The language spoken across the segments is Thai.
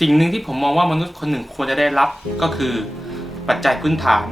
สิ่งหนึ่งที่ผมมองว่ามนุษย์คนหนึ่งควรจะได้รับก็คือ ปัจจัยพื้นฐาน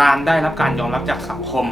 การได้รับการยอมรับจากสังคม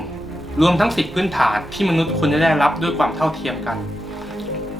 รวมทั้งสิทธิพื้นฐานที่มนุษย์ควรจะได้รับด้วยความเท่าเทียมกัน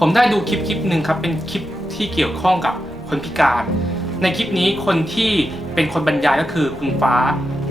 ผมได้ดูคลิปคลิปหนึ่งครับเป็นคลิปที่เกี่ยวข้องกับคนพิการ ในคลิปนี้คนที่เป็นคนบรรยายก็คือคุณฟ้า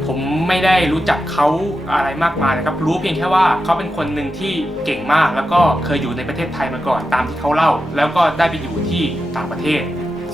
ผมไม่ได้รู้จักเขาอะไรมากมายนะครับ รู้เพียงแค่ว่าเขาเป็นคนหนึ่งที่เก่งมาก แล้วก็เคยอยู่ในประเทศไทยมาก่อนตามที่เขาเล่า แล้วก็ได้ไปอยู่ที่ต่างประเทศ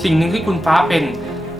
สิ่งหนึ่งที่คุณฟ้าเป็น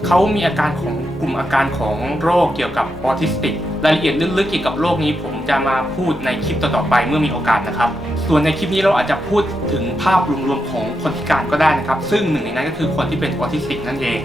เขามีอาการของกลุ่มอาการของโรคเกี่ยวกับออทิสติกรายละเอียดลึกๆเกี่ยวกับโรคนี้ผมจะมาพูดในคลิปต่อๆไปเมื่อมีโอกาสนะครับ ส่วนในคลิปนี้เราอาจจะพูดถึงภาพรวมๆของคนพิการก็ได้นะครับ ซึ่งหนึ่งในนั้นก็คือคนที่เป็นออทิสติกนั่นเอง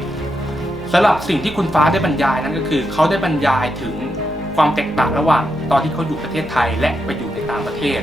สำหรับสิ่งที่คุณฟ้าได้บรรยายนั้นก็คือเขาได้บรรยายถึงความแตกต่างระหว่างตอนที่เขาอยู่ประเทศไทยและไปอยู่ในต่างประเทศ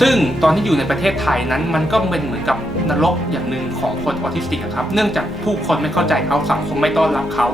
ซึ่งตอนที่อยู่ในประเทศไทยนั้นมันก็เป็นเหมือนกับนรกอย่างหนึ่งของคนออทิสติกครับ เนื่องจากผู้คนไม่เข้าใจเขาสังคมไม่ต้อนรับเขา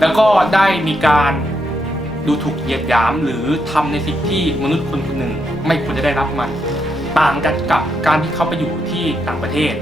แล้วก็ได้มีการดูถูกเหยียดหยามหรือทำในสิ่งที่มนุษย์คนคนหนึ่งไม่ควรจะได้รับมัน ต่างกันกับการที่เขาไปอยู่ที่ต่างประเทศ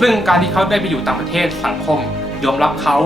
ซึ่งการที่เขาได้ไปอยู่ต่างประเทศสังคมยอมรับเขา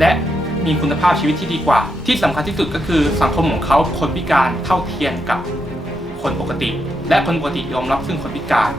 และมีคุณภาพชีวิตที่ดีกว่า ที่สำคัญที่สุดก็คือสังคมของเขาคนพิการเท่าเทียมกับ คนปกติ และคนปกติยอมรับซึ่งคนพิการ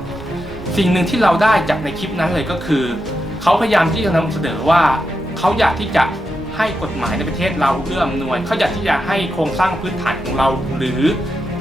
สิ่งหนึ่งที่เราได้จากในคลิปนั้นเลยก็คือ เขาพยายามที่จะนำเสนอว่า เขาอยากที่จะให้กฎหมายในประเทศเราเอื้ออำนวย เขาอยากที่จะให้โครงสร้างพื้นฐานของเรา หรือ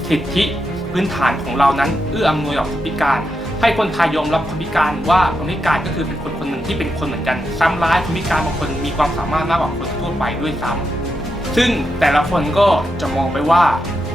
สิทธิพื้นฐานของเรานั้นเอื้ออำนวยกับคนพิการ ให้คนไทยยอมรับคนพิการว่าคนพิการก็คือเป็นคนคนหนึ่งที่เป็นคนเหมือนกันซ้ำร้ายคนพิการบางคนมีความสามารถมากกว่าคนทั่วไปด้วยซ้ำซึ่งแต่ละคนก็จะมองไปว่า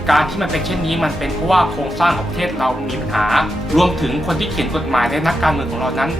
การที่มันเป็นเช่นนี้มันเป็นเพราะว่าโครงสร้างของประเทศเรามีปัญหา รวมถึงคนที่เขียนกฎหมายและนักการเมืองของเรานั้น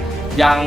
ยัง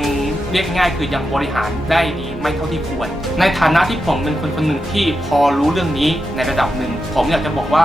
เรียกง่ายคือยังบริหารได้ดีไม่เท่าที่ควร ในฐานะที่ผมเป็นคนคนหนึ่งที่พอรู้เรื่องนี้ในระดับหนึ่ง ผมอยากจะบอกว่า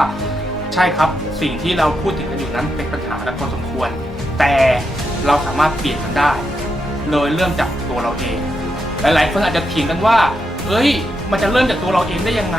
ใช่ครับสิ่งที่เราพูดถึงกันอยู่นั้นเป็นปัญหาและพอสมควร แต่เราสามารถเปลี่ยนมันได้ โดยเริ่มจากตัวเราเอง หลายๆคนอาจจะเถียงกันว่าเอ้ย มันจะเริ่มจากตัวเราเองได้ยังไง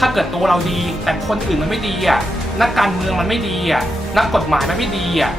ถ้าเกิดตัวเราดี แต่คนอื่นมันไม่ดีอะนักการเมืองมันไม่ดีอะนักกฎหมายมันไม่ดีอะ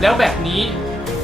แล้วแบบนี้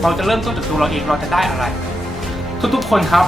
เราจะเริ่มต้นจากตัวเราเองเราจะได้อะไร ทุกๆคนครับ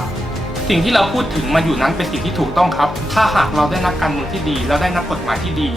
สิ่งที่เราพูดถึงมาอยู่นั้นเป็นสิ่งที่ถูกต้องครับ ถ้าหากเราได้นักการเมืองที่ดีแล้วได้นักกฎหมายที่ดี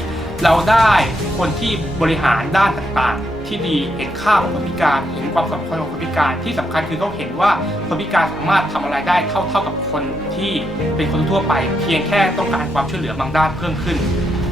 เราได้คนที่บริหารด้านต่างๆ ที่ดีเห็นค่าของคนพิการ เห็นความสำคัญของคนพิการที่สำคัญคือเขาเห็นว่าคนพิการสามารถทำอะไรได้เท่าเท่ากับคนที่เป็นคนทั่วไป เพียงแค่ต้องการความช่วยเหลือบางด้านเพิ่มขึ้น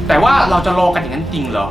แต่ว่าเราจะรอกันอย่างนั้นจริงเหรอ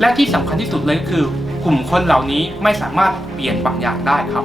และที่สำคัญที่สุดเลยก็คือกลุ่มคนเหล่านี้ไม่สามารถเปลี่ยนบางอย่างได้ครับ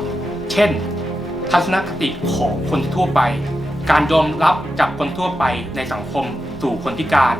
เช่น ทัศนคติของคนทั่วไป การยอมรับจากคนทั่วไปในสังคมสู่คนพิการ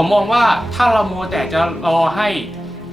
ผมมองว่าถ้าเราโมแต่จะรอให้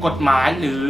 กฎหมายหรือ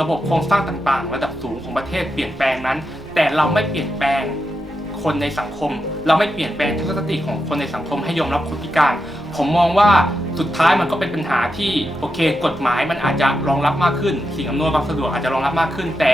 ระบบโครงสร้างต่างๆ ระดับสูงของประเทศเปลี่ยนแปลงนั้น แต่เราไม่เปลี่ยนแปลงคนในสังคม เราไม่เปลี่ยนแปลงทัศนคติของคนในสังคมให้ยอมรับคนพิการ ผมมองว่าสุดท้ายมันก็เป็นปัญหาที่โอเค กฎหมายมันอาจจะรองรับมากขึ้น สิ่งอำนวยความสะดวกอาจจะรองรับมากขึ้นแต่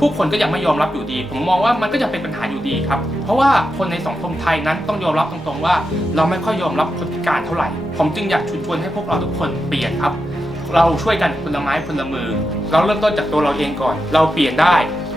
ผู้คนก็ยังไม่ยอมรับอยู่ดี ผมมองว่ามันก็ยังเป็นปัญหาอยู่ดีครับ เพราะว่าคนในสังคมไทยนั้นต้องยอมรับตรงๆว่า เราไม่ค่อยยอมรับคนพิการเท่าไหร่ ผมจึงอยากชวนชวนให้พวกเราทุกคนเปลี่ยนครับ เราช่วยกันคนละไม้คนละมือ เราเริ่มต้นจากตัวเราเองก่อน เราเปลี่ยนได้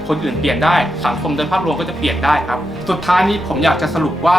คนอื่นเปลี่ยนได้ สังคมโดยภาพรวมก็จะเปลี่ยนได้ครับ สุดท้ายนี้ผมอยากจะสรุปว่า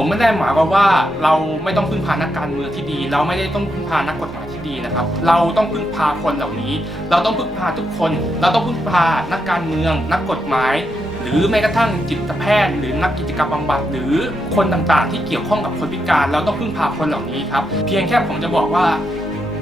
ผมไม่ได้หมายความว่าเราไม่ต้องพึ่งพานักการเมืองที่ดี เราไม่ได้ต้องพึ่งพานักกฎหมายที่ดีนะครับ เราต้องพึ่งพาคนเหล่านี้ เราต้องพึ่งพาทุกคน เราต้องพึ่งพานักการเมือง นักกฎหมาย หรือแม้กระทั่งจิตแพทย์ หรือนักกิจกรรมบำบัดหรือคนต่างๆ ที่เกี่ยวข้องกับคนพิการ เราต้องพึ่งพาคนเหล่านี้ครับ เพียงแค่ผมจะบอกว่า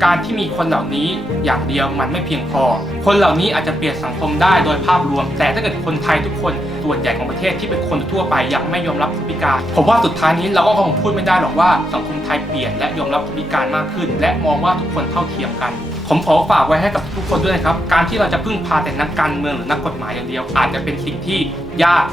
การที่มีคนเหล่านี้อย่างเดียวมันไม่เพียงพอ คนเหล่านี้อาจจะเปลี่ยนสังคมได้โดยภาพรวม แต่ถ้าเกิดคนไทยทุกคนส่วนใหญ่ของประเทศที่เป็นคนทั่วไปยังไม่ยอมรับคนพิการ ผมว่าสุดท้ายนี้เราก็คงพูดไม่ได้หรอกว่าสังคมไทยเปลี่ยนและยอมรับคนพิการมากขึ้น และมองว่าทุกคนเท่าเทียมกันผมขอฝากไว้ให้กับทุกคนด้วยนะครับ การที่เราจะพึ่งพาแต่นักการเมืองหรือนักกฎหมายอย่างเดียว อาจจะเป็นสิ่งที่ยาก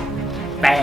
แต่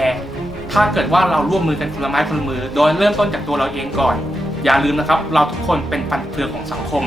ถ้าเกิดว่าเราร่วมมือกันคนละไม้คนละมือ โดยเริ่มต้นจากตัวเราเองก่อน อย่าลืมนะครับ เราทุกคนเป็นปันเฟืองของสังคม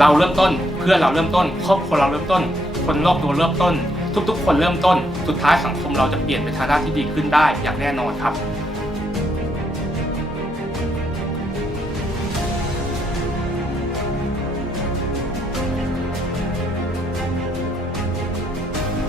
เราเริ่มต้นเพื่อนเราเริ่มต้น ครอบครัวเราเริ่มต้น คนรอบตัวเริ่มต้น ทุกๆ คนเริ่มต้น สุดท้ายสังคมเราจะเปลี่ยนไปทางด้านที่ดีขึ้นได้อย่างแน่นอนครับ